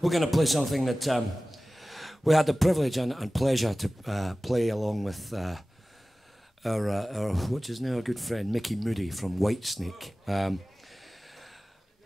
we're going to play something that um, we had the privilege and, and pleasure to uh, play along with uh, our, uh, our, what's his name, our good friend Micky Moody from Whitesnake. Um,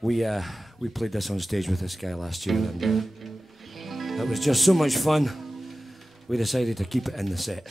we, uh, we played this on stage with this guy last year, and it was just so much fun. We decided to keep it in the set.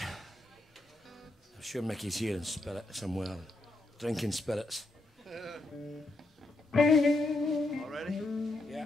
I'm sure Micky's here in spirit somewhere, drinking spirits. Already? Yeah.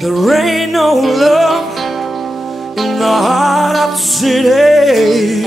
There ain't no love in the heart of the city.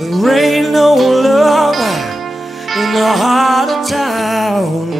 There ain't no love in the heart of town.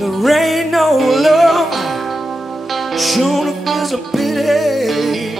There ain't no love shown if there's a pity.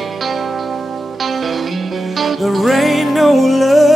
There ain't no love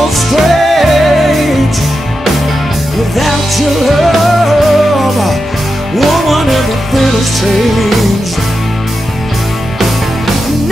so strange without your love. Woman, everything has changed.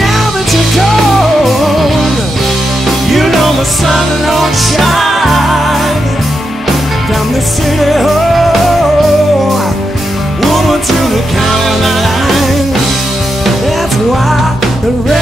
Now that you're gone, you know the sun don't shine from the city hall. Woman to the county line. That's why there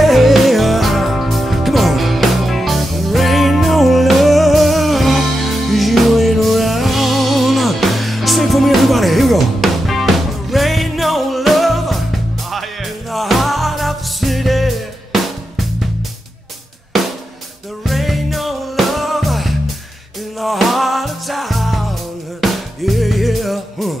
the heart of town. Yeah, yeah. Hmm.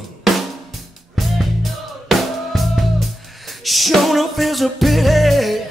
Shown up is a pity.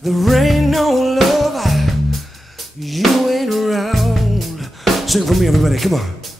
There ain't no love. You ain't around. Sing for me, everybody. Come on.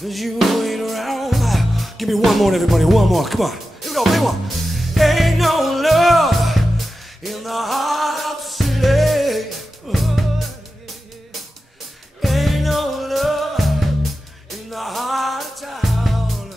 Cause you ain't around. Give me one more, everybody, one more. Come on. Here we go, big one. Ain't no love in the heart of the city. Ain't no love in the heart of town.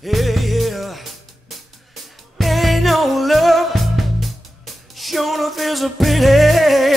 Yeah, yeah. Ain't no love. Sure enough is a pity.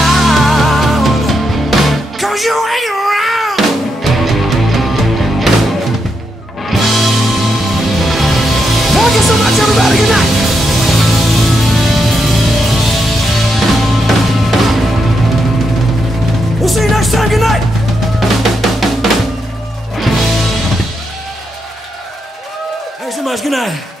Thanks so much. Good.